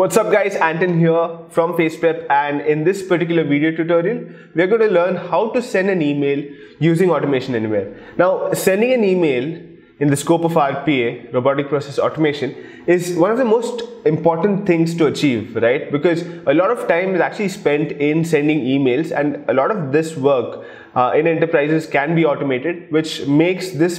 What's up guys, Anton here from FacePrep and in this particular video tutorial, we're going to learn how to send an email using Automation Anywhere. Now, sending an email in the scope of RPA, Robotic Process Automation, is one of the most important things to achieve, right? Because a lot of time is actually spent in sending emails and a lot of this work uh, in enterprises can be automated, which makes this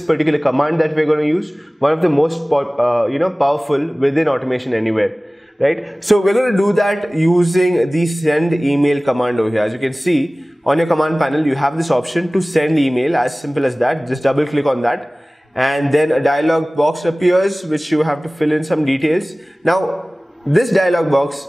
particular command that we're going to use one of the most uh, you know, powerful within Automation Anywhere right? So we're going to do that using the send email command over here. As you can see on your command panel, you have this option to send email as simple as that. Just double click on that and then a dialog box appears which you have to fill in some details. Now this dialog box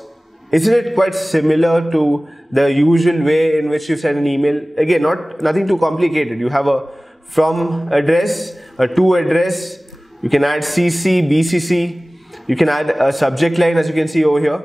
isn't it quite similar to the usual way in which you send an email? Again, not nothing too complicated. You have a from address, a to address, you can add CC, BCC, you can add a subject line as you can see over here.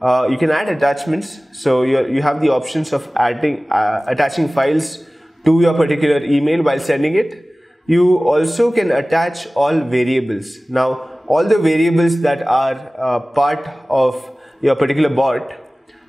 Uh, you can add attachments. So you you have the options of adding uh, attaching files to your particular email while sending it. You also can attach all variables. Now all the variables that are uh, part of your particular bot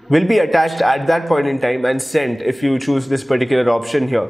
will be attached at that point in time and sent if you choose this particular option here.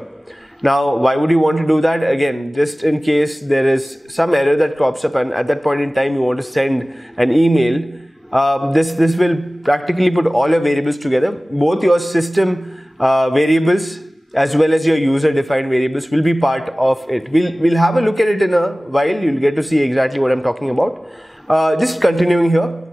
Now, why would you want to do that? Again, just in case there is some error that crops up and at that point in time you want to send an email, uh, this, this will practically put all your variables together. Both your system uh, variables as well as your user defined variables will be part of it. We'll, we'll have a look at it in a while. You'll get to see exactly what I'm talking about. Uh, just continuing here.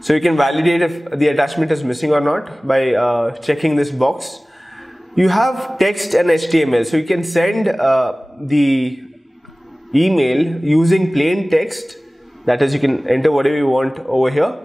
So you can validate if the attachment is missing or not by uh, checking this box you have text and HTML. So you can send uh, the email using plain text. That is, you can enter whatever you want over here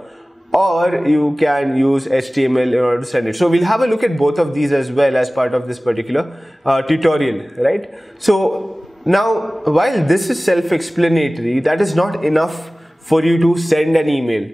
or you can use HTML in order to send it. So we'll have a look at both of these as well as part of this particular uh, tutorial, right? So now, while this is self-explanatory, that is not enough for you to send an email.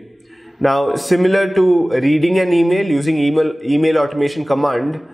Now, similar to reading an email using email, email automation command,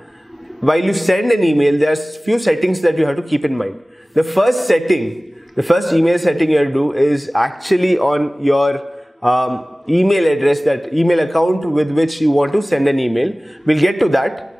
while you send an email, there's few settings that you have to keep in mind. The first setting, the first email setting you have to do is actually on your um, email address, that email account with which you want to send an email. We'll get to that.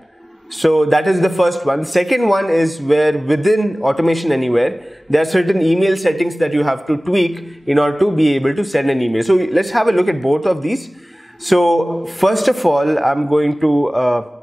So that is the first one. Second one is where within Automation Anywhere, there are certain email settings that you have to tweak in order to be able to send an email. So let's have a look at both of these. So first of all, I'm going to uh,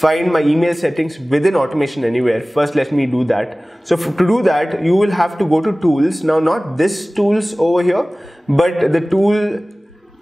find my email settings within automation anywhere. First let me do that. So to do that you will have to go to tools. Now not this tools over here but the tool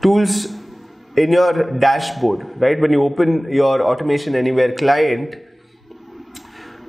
tools in your dashboard right? When you open your automation anywhere client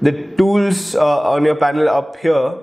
the tools uh, on your panel up here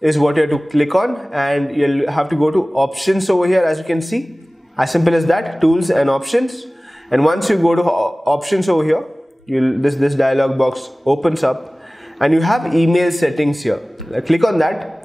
is what you have to click on and you'll have to go to options over here as you can see. As simple as that tools and options. And once you go to options over here you'll this this dialog box opens up and you have email settings here. Click on that.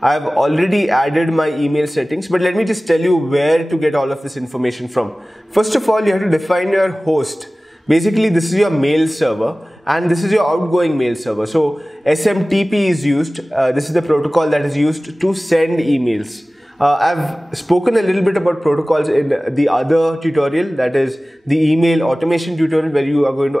I've already added my email settings but let me just tell you where to get all of this information from. First of all you have to define your host. Basically this is your mail server and this is your outgoing mail server. So SMTP is used. Uh, this is the protocol that is used to send emails uh, I've spoken a little bit about protocols in the other tutorial, that is the email automation tutorial where you are going to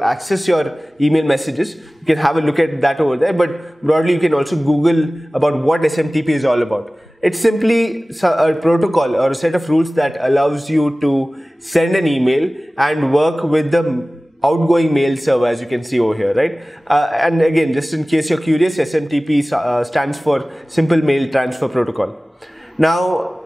access your email messages. You can have a look at that over there, but broadly you can also Google about what SMTP is all about. It's simply a protocol or a set of rules that allows you to send an email and work with the outgoing mail server as you can see over here, right? Uh, and again, just in case you're curious, SMTP uh, stands for Simple Mail Transfer Protocol. Now,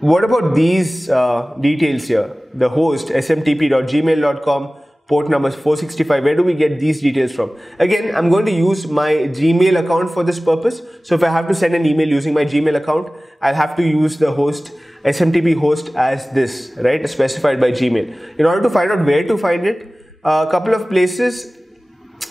what about these uh, details here? The host smtp.gmail.com, port number 465. Where do we get these details from? Again, I'm going to use my Gmail account for this purpose. So if I have to send an email using my Gmail account, I'll have to use the host SMTP host as this, right? Specified by Gmail. In order to find out where to find it, a couple of places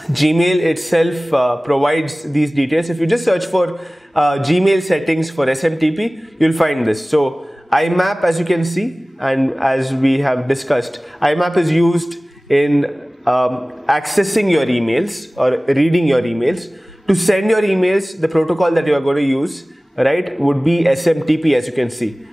Gmail itself uh, provides these details. If you just search for uh, Gmail settings for SMTP, you'll find this. So IMAP, as you can see, and as we have discussed, IMAP is used in um, accessing your emails or reading your emails. To send your emails, the protocol that you are going to use, right, would be SMTP, as you can see.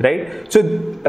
right? So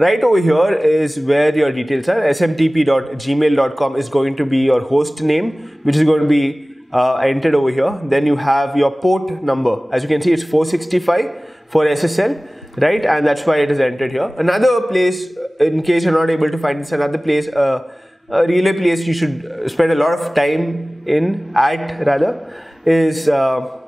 right over here is where your details are. smtp.gmail.com is going to be your host name, which is going to be uh, entered over here. Then you have your port number. As you can see, it's 465 for SSL, right? And that's why it is entered here. Another place, uh, in case you're not able to find this, another place, uh, a relay place you should spend a lot of time in, at rather, is uh,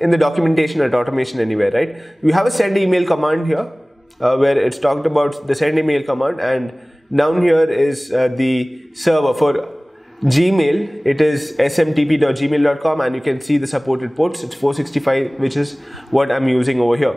in the documentation at Automation Anywhere, right? You have a send email command here uh, where it's talked about the send email command and down here is uh, the server for Gmail, it is smtp.gmail.com and you can see the supported ports. It's 465, which is what I'm using over here.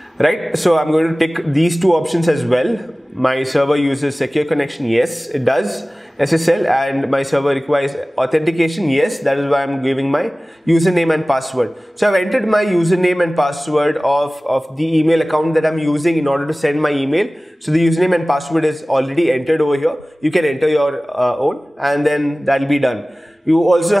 Right, so I'm going to tick these two options as well. My server uses secure connection. Yes, it does. SSL and my server requires authentication. Yes, that is why I'm giving my username and password. So I've entered my username and password of, of the email account that I'm using in order to send my email. So the username and password is already entered over here. You can enter your uh, own and then that'll be done. You also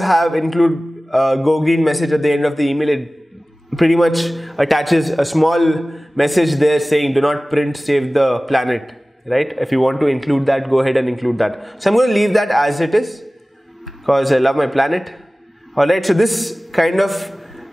have include uh, go green message at the end of the email. It pretty much attaches a small message there saying do not print save the planet right? If you want to include that, go ahead and include that. So I'm going to leave that as it is because I love my planet. All right, so this kind of,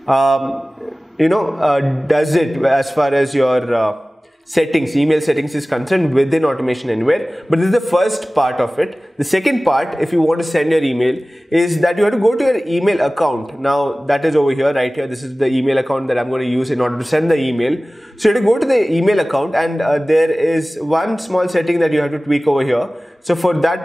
um, you know, uh, does it as far as your uh, settings, email settings is concerned within Automation Anywhere. But this is the first part of it. The second part, if you want to send your email, is that you have to go to your email account. Now that is over here, right here. This is the email account that I'm going to use in order to send the email. So you have to go to the email account and uh, there is one small setting that you have to tweak over here. So for that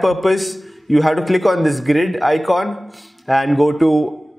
purpose, you have to click on this grid icon and go to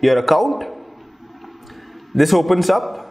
your account. This opens up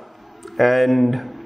and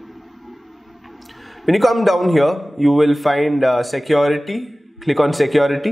when you come down here, you will find uh, security. Click on security,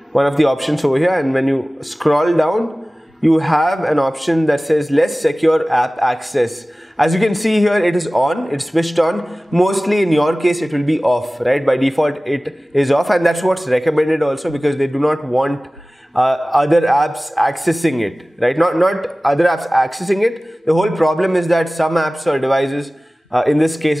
one of the options over here. And when you scroll down, you have an option that says less secure app access. As you can see here, it is on, it's switched on. Mostly in your case, it will be off, right? By default, it is off and that's what's recommended also because they do not want uh, other apps accessing it, right? Not, not other apps accessing it. The whole problem is that some apps or devices uh, in this case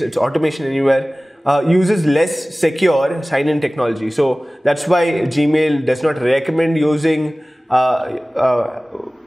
it's automation anywhere uh, uses less secure sign-in technology. So that's why gmail does not recommend using uh, uh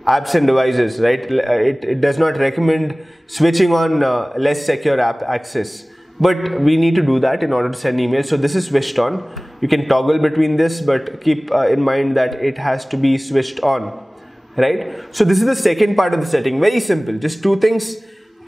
apps and devices right? Uh, it, it does not recommend switching on uh, less secure app access. But we need to do that in order to send emails. So this is switched on. You can toggle between this but keep in mind that it has to be switched on right? So this is the second part of the setting. Very simple. Just two things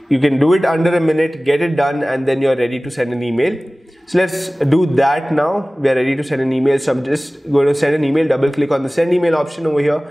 you can do it under a minute, get it done, and then you're ready to send an email. So let's do that now. We are ready to send an email. So I'm just going to send an email, double click on the send email option over here.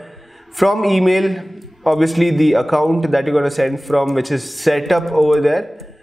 From email, obviously the account that you're going to send from, which is set up over there,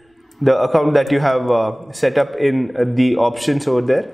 the account that you have uh, set up in the options over there.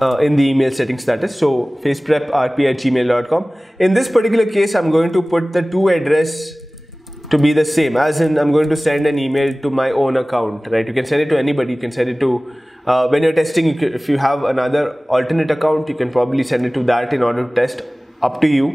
Uh, in the email settings status so facepreprp at gmail.com in this particular case i'm going to put the to address to be the same. As in I'm going to send an email to my own account right? You can send it to anybody. You can send it to uh, when you're testing you can, if you have another alternate account you can probably send it to that in order to test. Up to you.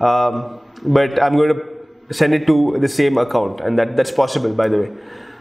Um, but I'm going to send it to the same account and that that's possible by the way.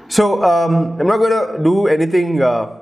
So um, I'm not going to do anything uh,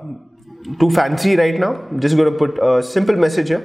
too fancy right now. I'm just going to put a simple message here.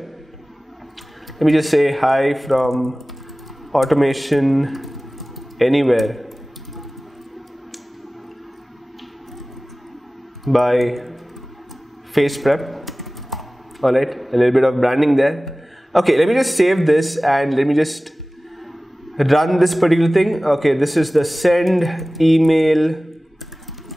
Let me just say hi from automation anywhere. By face prep. All right a little bit of branding there. Okay let me just save this and let me just run this particular thing. Okay this is the send email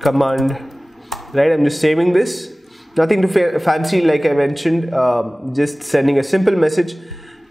command. Right i'm just saving this. Nothing too fa fancy like i mentioned um, just sending a simple message.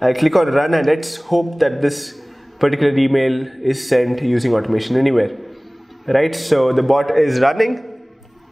I click on run and let's hope that this particular email is sent using automation anywhere. Right? So the bot is running.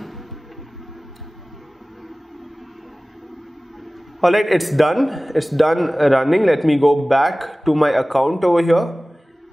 All right it's done. It's done running. Let me go back to my account over here.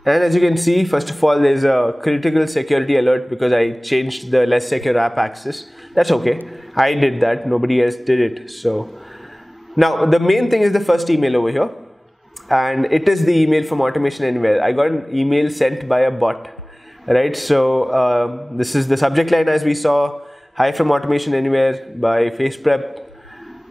And as you can see first of all there's a critical security alert because I changed the less secure app access. That's okay. I did that. Nobody else did it. So now the main thing is the first email over here and it is the email from automation anywhere i got an email sent by a bot right? So uh, this is the subject line as we saw, hi from Automation Anywhere by FacePrep.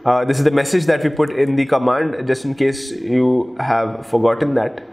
Uh, this is the message that we put in the command just in case you have forgotten that.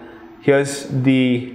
Here's the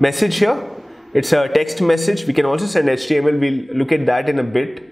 message here. It's a text message. We can also send HTML. We'll look at that in a bit.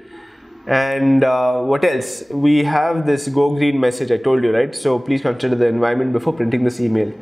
And uh, what else? We have this go green message I told you, right? So please consider the environment before printing this email.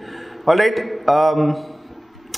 All right. Um,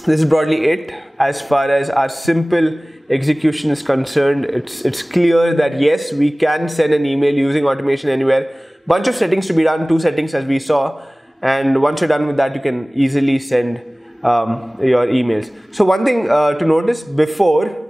this is broadly it as far as our simple execution is concerned it's it's clear that yes we can send an email using automation anywhere bunch of settings to be done two settings as we saw and once you're done with that you can easily send um, your emails so one thing uh, to notice before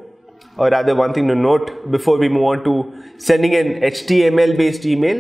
or rather one thing to note before we move on to sending an html based email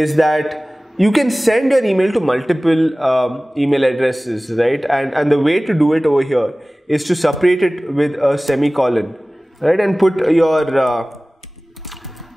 is that you can send your email to multiple um, email addresses, right? And, and the way to do it over here is to separate it with a semicolon, right? And put your uh,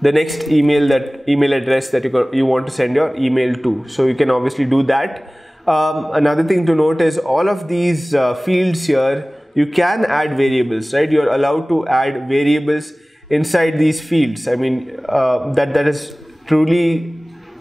the next email that email address that you, you want to send your email to. So you can obviously do that. Um, another thing to note is all of these uh, fields here, you can add variables, right? You're allowed to add variables inside these fields. I mean, uh, that that is truly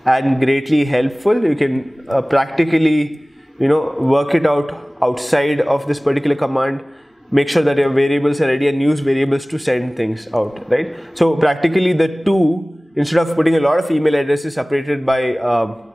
and greatly helpful. You can uh, practically, you know, work it out outside of this particular command. Make sure that your variables are ready and use variables to send things out, right? So practically the two, instead of putting a lot of email addresses separated by um,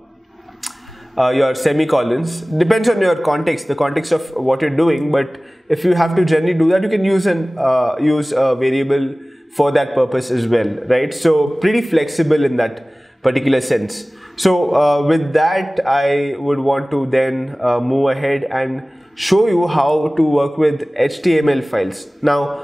uh, your semicolons, depends on your context, the context of what you're doing. But if you have to generally do that, you can use an uh, use a variable for that purpose as well, right? So pretty flexible in that particular sense. So uh, with that, I would want to then uh, move ahead and show you how to work with HTML files. Now,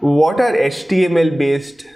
what are HTML based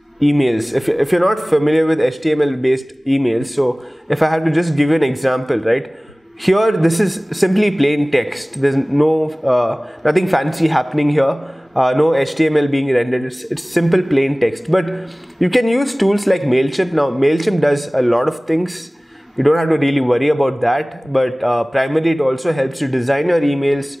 emails? If, if you're not familiar with HTML based emails, so if I have to just give you an example, right? Here, this is simply plain text. There's no, uh, nothing fancy happening here uh, no HTML being rendered. It's, it's simple plain text. But you can use tools like MailChimp. Now, MailChimp does a lot of things. You don't have to really worry about that. But uh, primarily, it also helps you design your emails,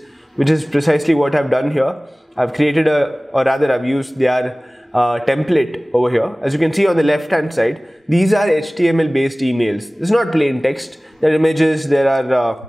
which is precisely what I've done here. I've created a, or rather, I've used their uh, template over here. As you can see on the left hand side, these are HTML based emails. It's not plain text. There are images, there are uh,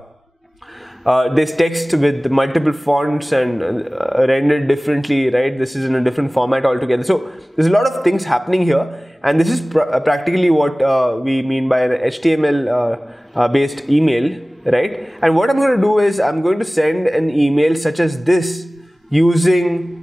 uh, this text with multiple fonts and uh, rendered differently, right? This is in a different format altogether. So there's a lot of things happening here, and this is pr practically what uh, we mean by an HTML uh, uh, based email, right? And what I'm going to do is I'm going to send an email such as this using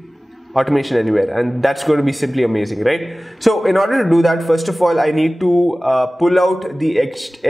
automation anywhere and that's going to be simply amazing right so in order to do that first of all i need to pull out the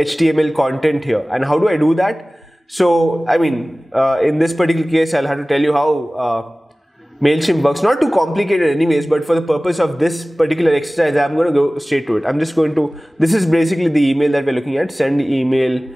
html content here and how do i do that so, I mean, uh, in this particular case, I'll have to tell you how uh, MailChimp works. Not too complicated anyways, but for the purpose of this particular exercise, I'm going to go straight to it. I'm just going to, this is basically the email that we're looking at. Send email,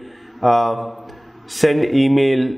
uh, send email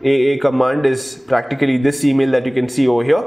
AA command is practically this email that you can see over here.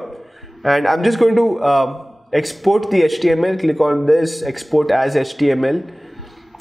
And I'm just going to uh, export the HTML, click on this, export as HTML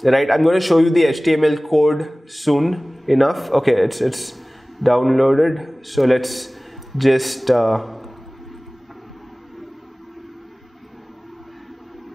right? I'm going to show you the html code soon enough. Okay it's it's downloaded. So let's just uh,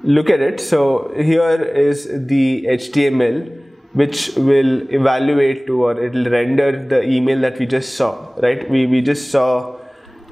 look at it. So here is the html which will evaluate to or it will render the email that we just saw right? We we just saw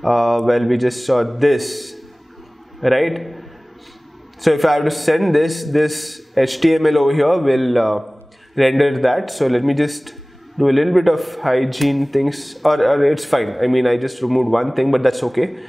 uh, well we just saw this right so if I have to send this, this HTML over here will uh, render that. So let me just do a little bit of hygiene things or, or it's fine. I mean, I just removed one thing, but that's okay.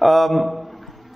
Um,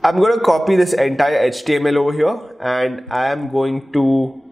I'm going to copy this entire HTML over here and I am going to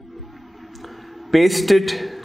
paste it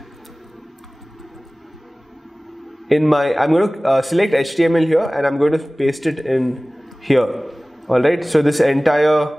in my, I'm going to uh, select HTML here and I'm going to paste it in here. Alright, so this entire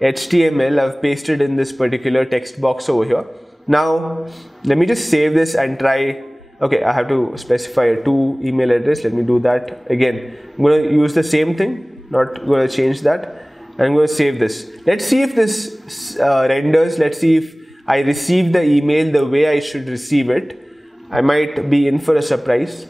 HTML I've pasted in this particular text box over here. Now, let me just save this and try. Okay, I have to specify a two email address. Let me do that again. I'm going to use the same thing, not going to change that. I'm going to save this. Let's see if this uh, renders. Let's see if I receive the email the way I should receive it. I might be in for a surprise.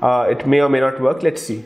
Uh, it may or may not work. Let's see.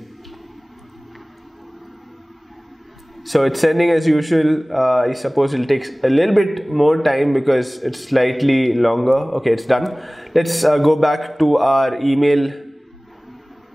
so it's sending as usual. Uh, I suppose it'll take a little bit more time because it's slightly longer. Okay, it's done. Let's uh, go back to our email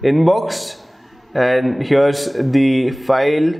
inbox and here's the file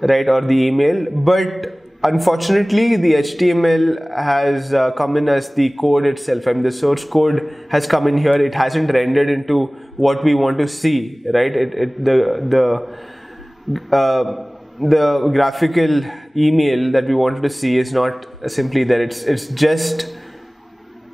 right or the email but unfortunately the html has uh, come in as the code itself. I mean the source code has come in here. It hasn't rendered into what we want to see right? It, it the the uh, the graphical email that we wanted to see is not simply there. It's it's just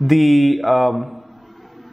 the um,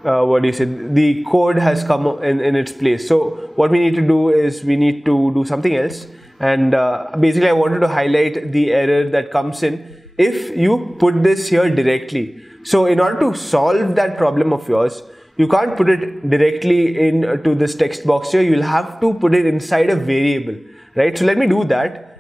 uh, what do you say? The code has come in, in its place. So what we need to do is we need to do something else and uh, basically I wanted to highlight the error that comes in if you put this here directly. So in order to solve that problem of yours you can't put it directly into this text box here. You'll have to put it inside a variable right? So let me do that.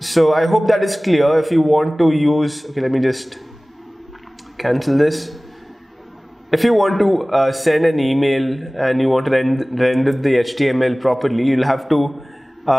So I hope that is clear. If you want to use okay let me just cancel this. If you want to uh, send an email and you want to render the HTML properly, you'll have to uh,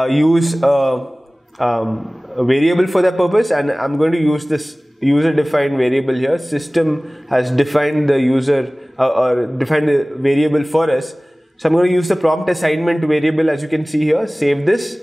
use a, um, a, variable for that purpose and I'm going to use this user defined variable here. System has defined the user uh, or defined the variable for us. So I'm going to use the prompt assignment variable as you can see here, save this.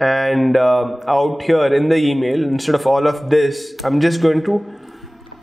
And uh, out here in the email instead of all of this I'm just going to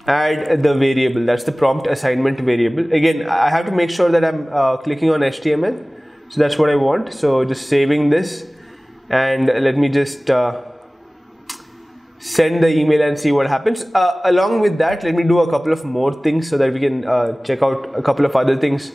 add the variable. That's the prompt assignment variable. Again I have to make sure that I'm uh, clicking on HTML so that's what I want. So just saving this. And let me just uh, send the email and see what happens. Uh, along with that let me do a couple of more things so that we can uh, check out a couple of other things.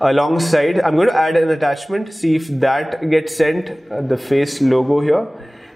Alongside I'm going to add an attachment see if that gets sent uh, the face logo here.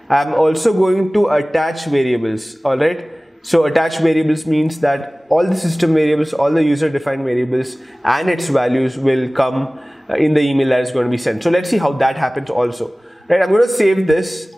I'm also going to attach variables. Alright so attached variables means that all the system variables, all the user defined variables and its values will come uh, in the email that is going to be sent. So let's see how that happens also. Right, I'm going to save this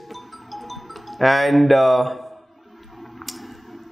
and uh,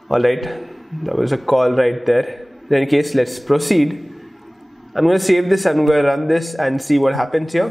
all right, that was a call right there. In any case, let's proceed. I'm going to save this, I'm going to run this and see what happens here.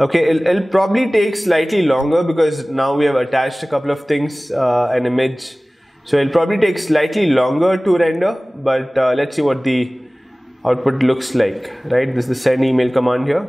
Okay, it'll, it'll, probably take slightly longer because now we have attached a couple of things, uh, an image. So it'll probably take slightly longer to render, but uh, let's see what the output looks like, right? This is the send email command here.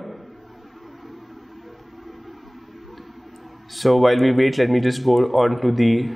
So while we wait, let me just go on to the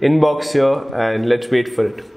inbox here and let's wait for it.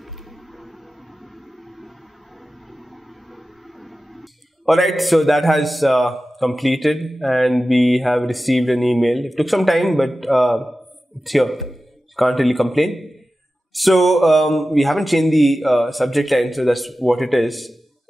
Alright, so that has uh, completed and we have received an email. It took some time, but uh, it's here. Can't really complain. So um, we haven't changed the uh, subject line, so that's what it is.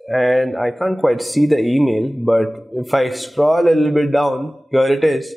And I can't quite see the email, but if I scroll a little bit down, here it is.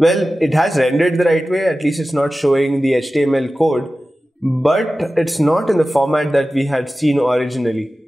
Well, it has rendered the right way, at least it's not showing the HTML code, but it's not in the format that we had seen originally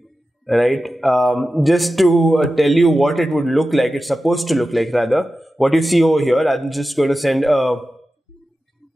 right? Um, just to uh, tell you what it would look like, it's supposed to look like rather. What you see over here, I'm just going to send a,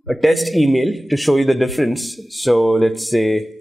a test email to show you the difference. So let's say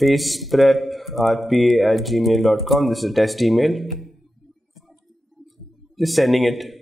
facepreprp at gmail.com. This is a test email. Just sending it.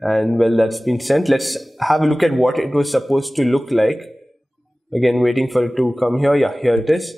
And well, that's been sent. Let's have a look at what it was supposed to look like. Again, waiting for it to come here. Yeah, here it is.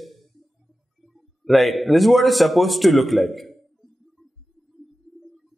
Right, this is what it's supposed to look like.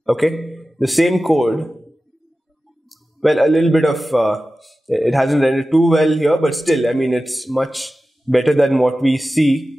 Okay, the same code. Well, a little bit of, uh, it hasn't rendered too well here, but still, I mean, it's much better than what we see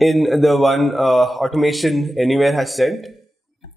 in the one uh, automation anywhere has sent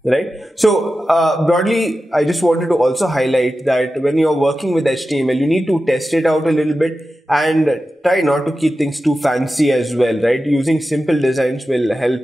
right? So uh, broadly i just wanted to also highlight that when you're working with html you need to test it out a little bit and try not to keep things too fancy as well right? Using simple designs will help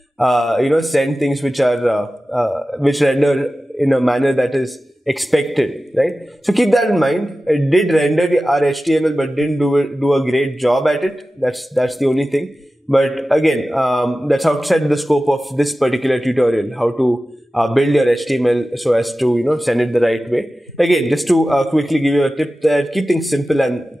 uh, you know send things which are uh, uh which render in a manner that is expected right? So keep that in mind. It did render our html but didn't do, do a great job at it. That's that's the only thing but again, um, that's outside the scope of this particular tutorial, how to uh, build your HTML so as to, you know, send it the right way. Again, just to uh, quickly give you a tip that keep things simple and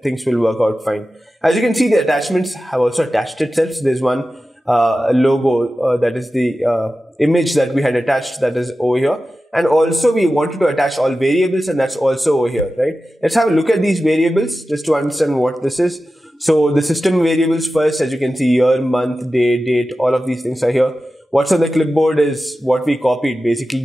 things will work out fine. As you can see, the attachments have also attached itself. So there's one uh, logo uh, that is the uh, image that we had attached that is over here and also we wanted to attach all variables and that's also over here right let's have a look at these variables just to understand what this is so the system variables first as you can see year month day date all of these things are here. What's on the clipboard is what we copied. Basically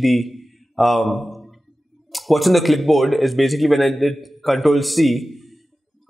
the um, what's on the clipboard is basically when I did control C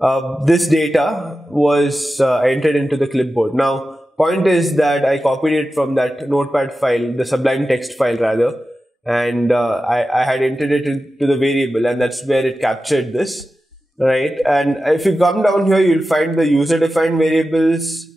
uh, this data was uh, entered into the clipboard. Now point is that I copied it from that notepad file, the sublime text file rather, and uh, I, I, had entered it into the variable and that's where it captured this, right? And if you come down here, you'll find the user defined variables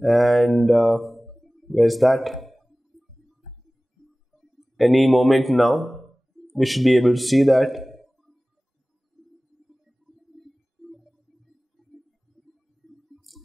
and uh, where's that? Any moment now, we should be able to see that.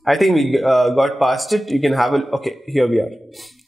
I think we uh, got past it. You can have a, okay, here we are.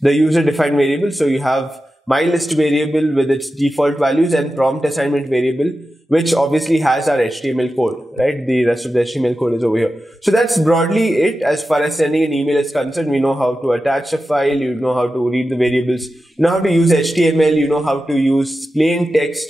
The user defined variable. So you have my list variable with its default values and prompt assignment variable, which obviously has our HTML code, right? The rest of the HTML code is over here. So that's broadly it as far as sending an email is concerned. We know how to attach a file. You know how to read the variables. You know how to use HTML. You know how to use plain text.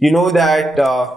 You know that, uh,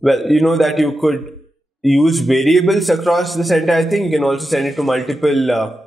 well, you know that you could use variables across this entire thing. You can also send it to multiple uh,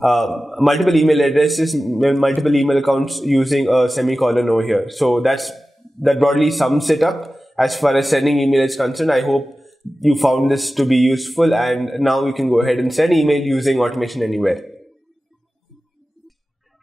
uh, multiple email addresses, multiple email accounts using a semicolon over here. So that's that broadly sums it up as far as sending email is concerned. I hope you found this to be useful and now you can go ahead and send email using automation anywhere.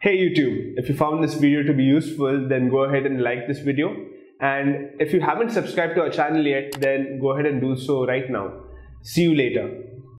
Hey YouTube, if you found this video to be useful, then go ahead and like this video and if you haven't subscribed to our channel yet, then go ahead and do so right now. See you later.